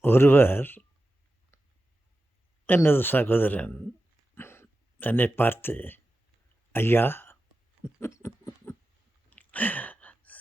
ஒருவர் எனது சகோதரன் என்னை பார்த்து ஐயா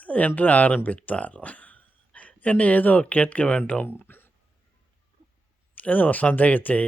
என்று ஆரம்பித்தார். என்னை ஏதோ கேட்க வேண்டும். ஏதோ சந்தேகத்தை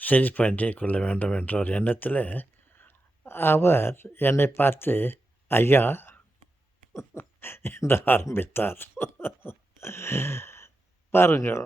சரி பண்ணி கொள்ள வேண்டும் என்ற ஒரு எண்ணத்தில். அவர் என்னை பார்த்து ஐயா என்று ஆரம்பித்தார். பாருங்கள்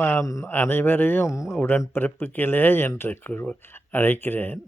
நான் அனைவரையும் உடன்பிறப்புகளே என்று அழைக்கிறேன்.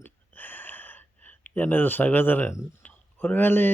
எனது சகோதரன் ஒருவேளை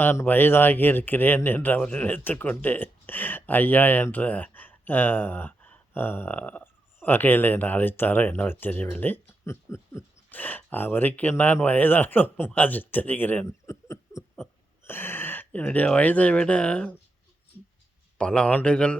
நான் வயதாகி இருக்கிறேன் என்று அவர் நினைத்துக்கொண்டு ஐயா என்ற வகையில் என்னை அழைத்தாரோ என்னவோ தெரியவில்லை. அவருக்கு நான் வயதான மாதிரி தெரிகிறேன். என்னுடைய வயதை விட பல ஆண்டுகள்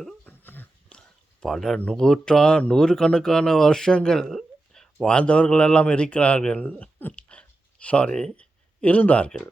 பல நூற்றா நூறுக்கணக்கான வருஷங்கள் வாழ்ந்தவர்கள் எல்லாம் இருக்கிறார்கள். சாரி இருந்தார்கள்.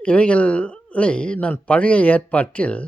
இவைகளை நான் பழைய ஏற்பாட்டில்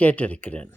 கேட்டிருக்கிறேன்.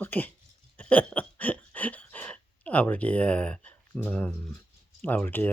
ஓகே. அவருடைய அவருடைய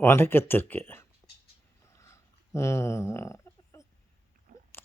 வணக்கத்திற்கு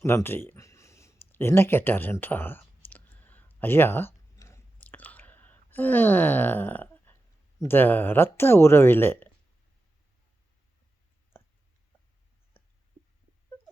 நன்றி. என்ன கேட்டார் என்றால் ஐயா இந்த இரத்த உறவில்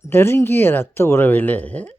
நெருங்கிய இரத்த உறவில்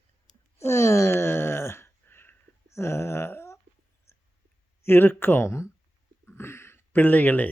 இருக்கும் பிள்ளைகளை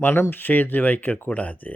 மனம் செய்து வைக்கக்கூடாது.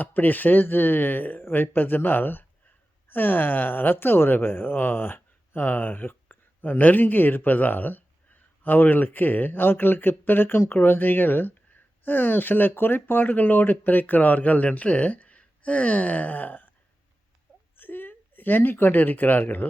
அப்படி செய்து வைப்பதனால் இரத்த உறவு நெருங்கி இருப்பதால் அவர்களுக்கு அவர்களுக்கு பிறக்கும் குழந்தைகள் சில குறைபாடுகளோடு பிறக்கிறார்கள் என்று எண்ணிக்கொண்டிருக்கிறார்கள்.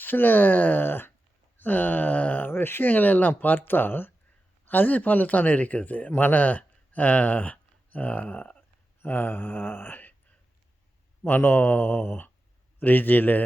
சில விஷயங்களை எல்லாம் பார்த்தால் அதே போல தான் இருக்கிறது. மன மனோ ரீதியில்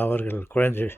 அவர்கள் குழந்தை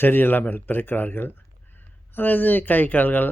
சரியில்லாமல் பிறக்கிறார்கள். அதாவது கை கால்கள்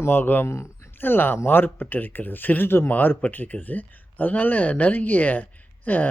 முகம் எல்லாம் மாறுபட்டிருக்கிறது சிறிது மாறுபட்டிருக்கிறது. அதனால் நெருங்கிய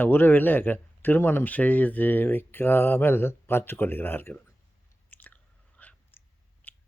உறவில் க- திருமணம் செய்து வைக்காமல் பார்த்து கொள்கிறார்கள்.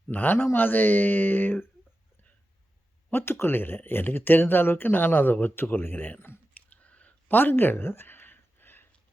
நானும் அதை ஒத்துக்கொள்கிறேன். எனக்கு தெரிந்த அளவுக்கு நானும் அதை ஒத்துக்கொள்கிறேன். பாருங்கள்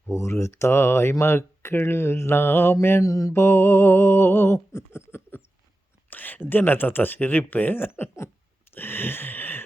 ஒரு தாய் மக்கள் நாம் என்போம். இது என்ன சிரிப்பு.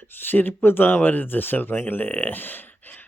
சிரிப்பு தான் வருது சொல்கிறீங்களே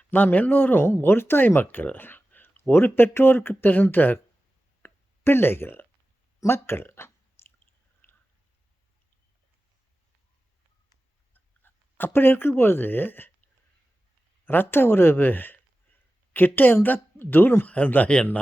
நாம் எல்லோரும் ஒரு தாய் மக்கள் ஒரு பெற்றோருக்கு பிறந்த பிள்ளைகள் மக்கள். அப்படி இருக்கும்போது ரத்த உறவு கிட்டே இருந்தால் தூரமாக இருந்தால் என்ன?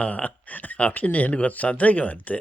அப்படின்னு எனக்கு ஒரு சந்தேகம் வருது.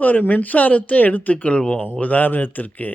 ஒரு மின்சாரத்தை எடுத்துக்கொள்வோம். உதாரணத்திற்கு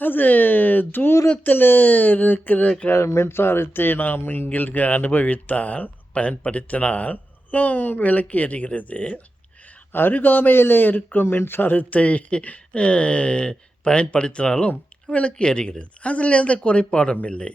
அது தூரத்தில் இருக்கிற க மின்சாரத்தை நாம் இங்கே அனுபவித்தால் பயன்படுத்தினால் விளக்கு எறிகிறது. அருகாமையிலே இருக்கும் மின்சாரத்தை பயன்படுத்தினாலும் விளக்கு எறிகிறது. அதில் எந்த குறைபாடும் இல்லை.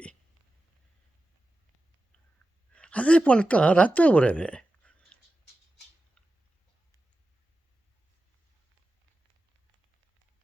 அதே போல தான் ரத்த உறவு.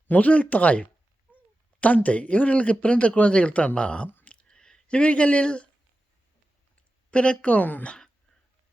முதல் தாய் தந்தை இவர்களுக்கு பிறந்த குழந்தைகள் தான் இவைகளில் பிறக்கும்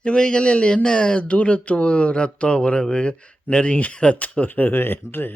இவைகளில் என்ன தூரத்து ரத்த உறவு நெருங்கிய ரத்த உறவு என்று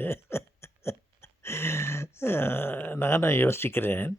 நானும் யோசிக்கிறேன்.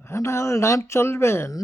ஆனால் நான் சொல்வேன்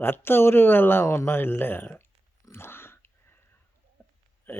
ரத்த உறவெல்லாம் ஒன்றும் இல்லை.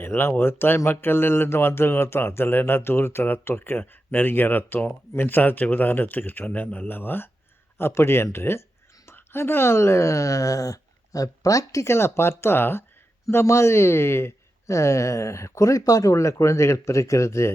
எல்லாம் ஒரு தாய் மக்கள்லேருந்து வந்தவங்க தான். அதில் என்ன தூரத்து ரத்தம் நெருங்கிய ரத்தம் மின்சாரத்தை உதாரணத்துக்கு சொன்னேன் அல்லவா? அப்படி என்று. ஆனால் ப்ராக்டிக்கலாக பார்த்தா இந்த மாதிரி குறைபாடு உள்ள குழந்தைகள் பிறக்கிறது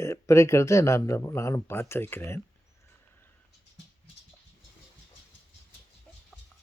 அஹ், பிறக்கிறதை நான் நானும் பார்த்துருக்கிறேன்.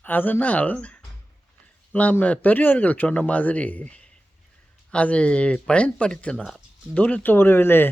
அதனால் நாம் பெரியோர்கள் சொன்ன மாதிரி அதை பயன்படுத்தினார். தூரத்து உறவிலே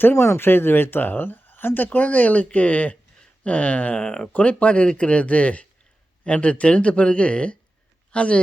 திருமணம் செய்து வைத்தால் அந்த குழந்தைகளுக்கு குறைபாடு இருக்கிறது என்று தெரிந்த பிறகு அதை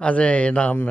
அதை நாம்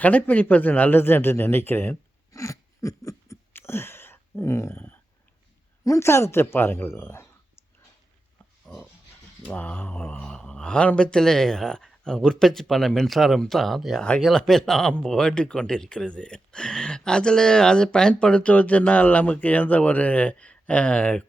கடைப்பிடிப்பது நல்லது என்று நினைக்கிறேன். மின்சாரத்தை பாருங்கள். ஆரம்பத்தில் உற்பத்தி பண்ண மின்சாரம் தான் அகிலமெல்லாம் ஓடி கொண்டிருக்கிறது அதில் அதை பயன்படுத்துவதனால் நமக்கு எந்த ஒரு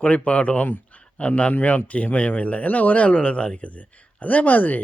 குறைபாடும் நன்மையும் தீமையும் இல்லை. எல்லாம் ஒரே அளவில் தான் இருக்குது. அதே மாதிரி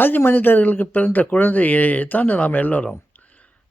ஆதி மனிதர்களுக்கு பிறந்த குழந்தையை தான் நாம் எல்லோரும்.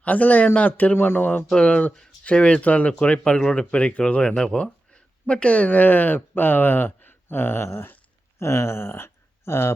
அதில் என்ன திருமணம் இப்போ சேவைத்தால் குறைபாடுகளோடு பிரிக்கிறதோ என்னவோ பட்டு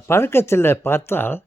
பழக்கத்தில் பார்த்தால்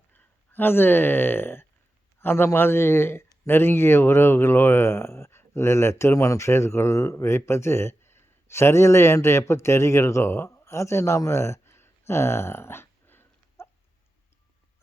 அது அந்த மாதிரி நெருங்கிய உறவுகளோ இல்லை திருமணம் செய்து கொள் வைப்பது சரியில்லை என்று எப்போ தெரிகிறதோ அதை நாம்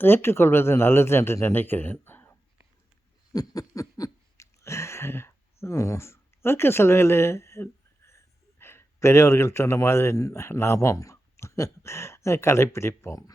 ஏற்றுக்கொள்வது நல்லது என்று நினைக்கிறேன். இருக்க ஓகே பெரியவர்கள் சொன்ன மாதிரி நாமும். கடைப்பிடிப்போம்.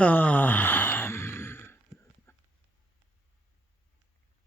ஆ